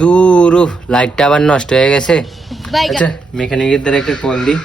দূর লাইটটা আবার নষ্ট হয়ে গেছে। আচ্ছা মেকানিকের দ্বারা একটা কল দিই।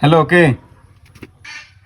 হ্যালো ওকে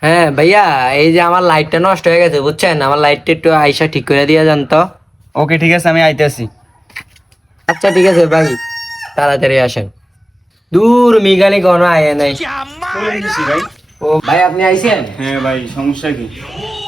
হ্যাঁ ভাইয়া এই যে আমার লাইটটা নষ্ট হয়ে গেছে বুঝছেন? আমার লাইটটা একটু আইসা ঠিক করে দিয়ে যান তো। ওকে ঠিক আছে আমি আইতেছি। আচ্ছা ঠিক আছে ভাই। তাড়াতাড়ি আসেন। দূর মেকানিক কোনো আয় নাই। ভাই ও ভাই আপনি আইছেন? হ্যাঁ ভাই সমস্যা কি?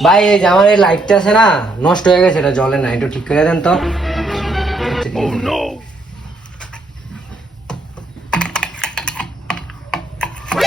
ভাই এই যে আমার এই লাইটটা আছে না নষ্ট হয়ে গেছে এটা জ্বলে না একটু ঠিক করে দেন তো।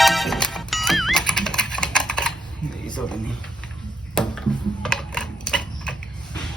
আছে।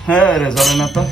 হ্যাঁ রে চলে না তো।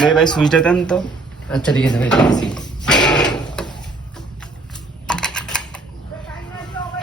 ভাই ভাই সুইচটা দেন তো। আচ্ছা ঠিক আছে ভাই দেখছি।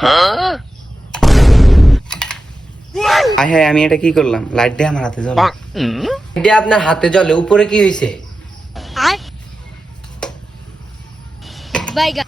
হ্যাঁ? আমি এটা কি করলাম? লাইট দিয়ে আমার হাতে জ্বলে। এটা আপনার হাতে জলে উপরে কি হয়েছে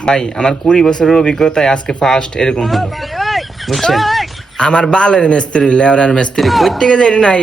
ভাই আমার কুড়ি বছরের অভিজ্ঞতায় আজকে ফার্স্ট এরকম হলো। বুঝছেন? আমার বালের মিস্ত্রি লেওরার মিস্ত্রি কই থেকে যাই নাই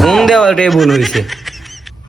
ফোন দেওয়াটাই ভুল হয়েছে